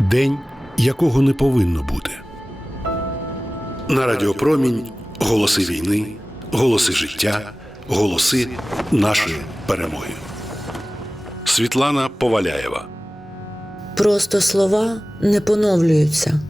День, якого не повинно бути. На Радіопромінь голоси війни, голоси життя, голоси нашої перемоги. Світлана Поваляєва. Просто слова не поновлюються,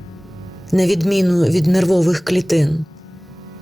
на відміну від нервових клітин.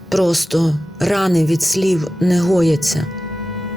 Просто рани від слів не гояться,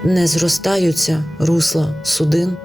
не зростаються русла судин.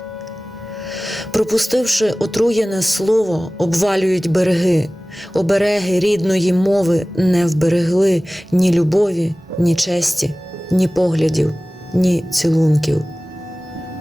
Пропустивши отруєне слово, обвалюють береги, обереги рідної мови не вберегли ні любові, ні честі, ні поглядів, ні цілунків.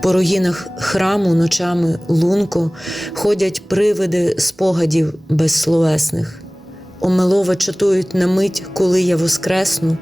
По руїнах храму ночами лунко ходять привиди спогадів безсловесних. Омилове чатують на мить, коли я воскресну,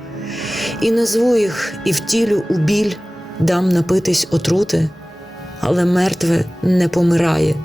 і назву їх, і втілю у біль, дам напитись отрути, але мертве не помирає.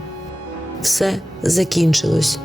Все закінчилось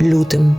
лютим.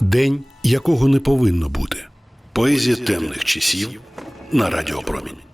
День, якого не повинно бути. Поезія темних часів на Радіопромінь.